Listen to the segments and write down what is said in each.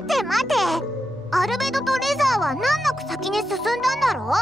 待て待て。アルベドとレザーは難なく先に進んだんだろ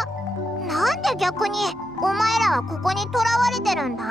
なんで逆にお前らはここに囚われてるんだ？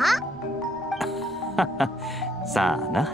さあな。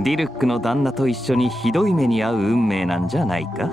ディルックの旦那と一緒にひどい目に遭う運命なんじゃないか？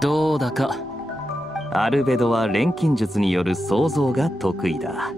どうだか。アルベドは錬金術による創造が得意だ。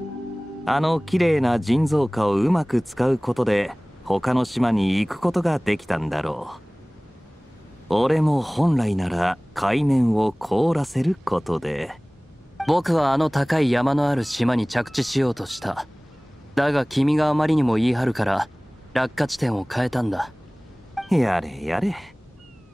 あの綺麗な人造花をうまく使うことで他の島に行くことができたんだろう俺も本来なら海面を凍らせることで。僕はあの高い山のある島に着地しようとした。だが君があまりにも言い張るから落下地点を変えたんだ。やれやれ。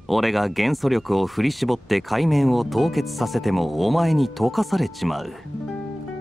俺が元素力を振り絞って海面を凍結させてもお前に溶かされちまう。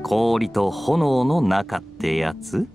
氷と炎の中ってやつ？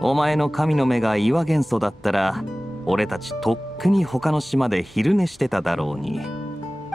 お前の神の目が岩元素だったら俺たちとっくに他の島で昼寝してただろうに。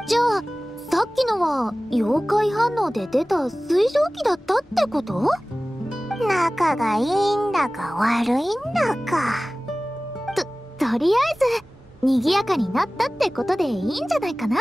じゃあさっきのは妖怪反応で出た水蒸気だったってこと？仲がいいんだか悪いんだか。ととりあえず賑やかになったってことでいいんじゃないかな？